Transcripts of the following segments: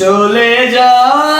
চলে যায়।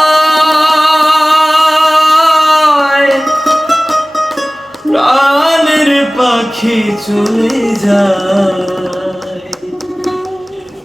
পাখি চলে যায়।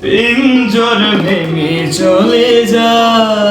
পিঞ্জর ভেঙে চলে যায়।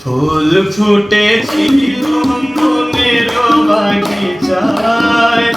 ফুল ফুটেছিল বাগিচায়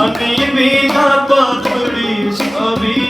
আমি বিনা পাথরি সবই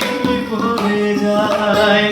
পড়ে যায়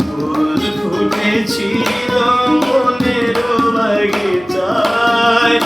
ফুল ফুটেছিল মনের বাগিচায়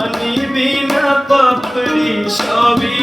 আমি বিনা পাপড়ি সবই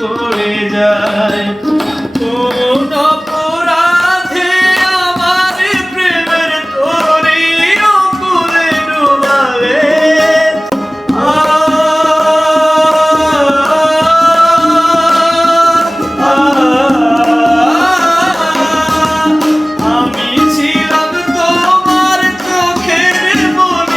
পড়ে যায়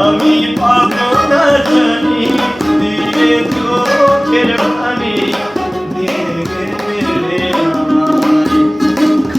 আমি পাবো না জানি দিয়ে চোখের পানি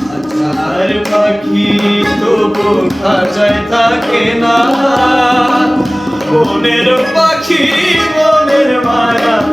হাজার পাখি তবু খাঁচায় থাকে না। মনের পাখি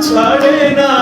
ছাড়ে না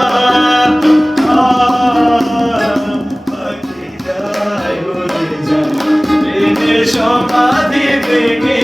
সমাধি ভেঙে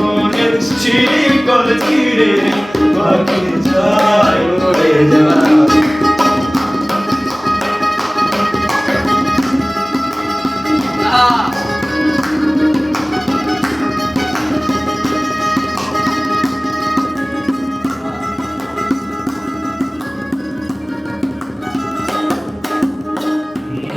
মনের শিকল ছিঁড়ে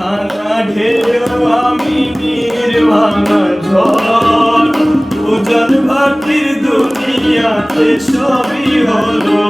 ভাঙা ঢেউ আমি নীর ভাঙা ঝড়। উজান ভাটির দুনিয়াতে সবই হলো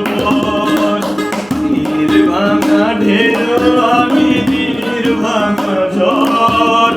নীর ভাঙা ঢেউ আমি নীর ভাঙা ঝড়।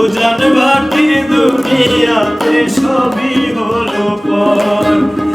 উজান ভাটির দুনিয়াতে সবই হলো পর